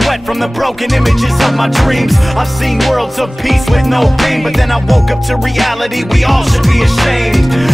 sweat from the broken images of my dreams. I've seen worlds of peace with no pain But then I woke up to reality, we all should be ashamed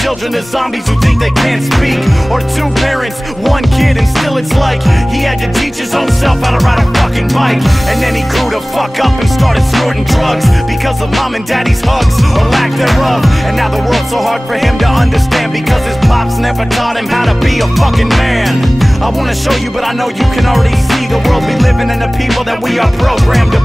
Children to zombies who think they can't speak. Or two parents, one kid, and still it's like He had to teach his own self how to ride a fucking bike. And then he grew to fuck up and started snorting drugs Because of mom and daddy's hugs, or lack thereof. And now the world's so hard for him to understand Because his pops never taught him how to be a fucking man wanna show you, but I know you can already see The world we living and the people that we are programmed to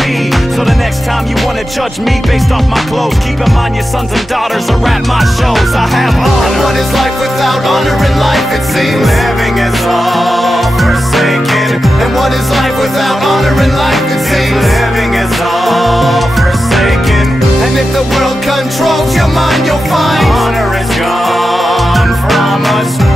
be. So the next time you wanna judge me based off my clothes Keep in mind your sons and daughters are at my shows. I have honor What is life without honor in life it seems. Living is all forsaken. And what is life without honor in life it seems? Living is all forsaken. And if the world controls your mind you'll find Honor is gone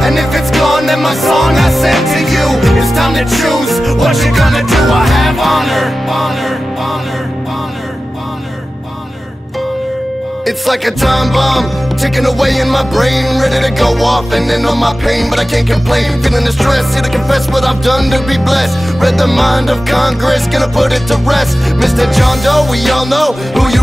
And if it's gone then my song I sent to you. It's time to choose what you're gonna do. I have honor Honor, honor, honor, honor, honor, honor. It's like a time bomb Ticking away in my brain Ready to go off and end on my pain. But I can't complain Feeling the stress. Here to confess what I've done to be blessed. Read the mind of Congress Gonna put it to rest. Mr. John Doe We all know who you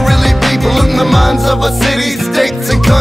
really be. Polluting the minds of our cities,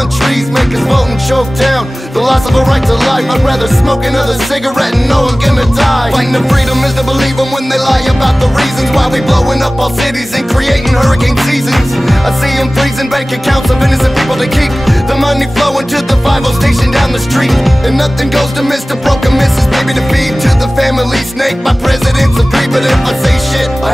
and countries Make us vote and choke down The loss of a right to life I'd rather smoke another cigarette and know I'm gonna die Fighting the freedom is to believe them when they lie about the reasons Why we blowing up all cities and creating hurricane seasons I see them freezing bank accounts of innocent people to keep The money flowing to the 5 station down the street And nothing goes to Mr. Broken Mrs. Baby to feed to the family snake My president's a creep But if I say shit, I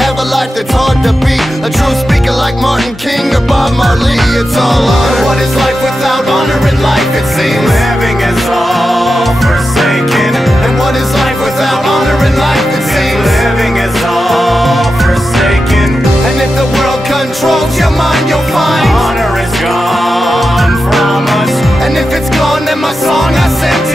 have a life that's hard to beat A true speaker like Martin King or Bob Marley It's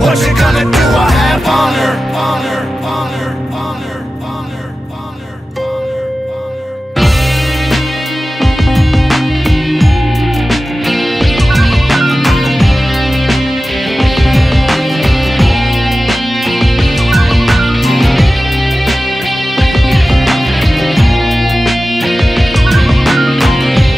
you what you're gonna do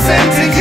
sent to you.